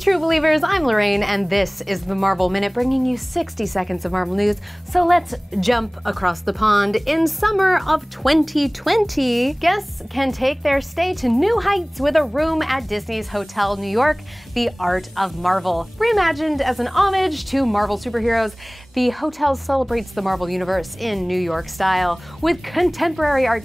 True believers, I'm Lorraine, and this is the Marvel Minute, bringing you 60 seconds of Marvel news. So let's jump across the pond. In summer of 2020, guests can take their stay to new heights with a room at Disney's Hotel New York, The Art of Marvel. Reimagined as an homage to Marvel superheroes, the hotel celebrates the Marvel Universe in New York style. With contemporary Art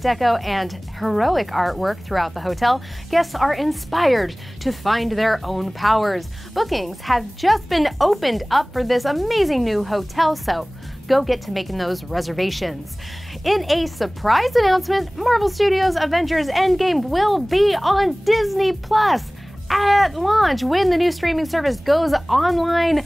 Deco and heroic artwork throughout the hotel, guests are inspired to find their own powers. Bookings have just been opened up for this amazing new hotel, so go get to making those reservations. In a surprise announcement, Marvel Studios' Avengers Endgame will be on Disney Plus at launch when the new streaming service goes online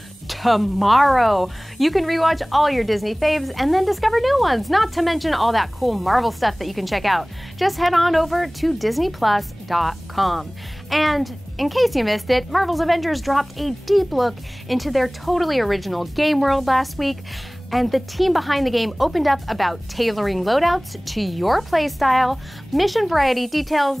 tomorrow. You can rewatch all your Disney faves and then discover new ones, not to mention all that cool Marvel stuff that you can check out. Just head on over to DisneyPlus.com. And in case you missed it, Marvel's Avengers dropped a deep look into their totally original game world last week and the team behind the game opened up about tailoring loadouts to your playstyle, mission variety details,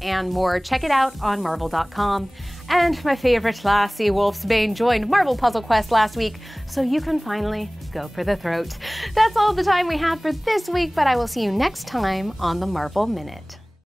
and more. Check it out on Marvel.com. And my favorite lassie, Wolfsbane, joined Marvel Puzzle Quest last week, so you can finally go for the throat. That's all the time we have for this week, but I will see you next time on the Marvel Minute.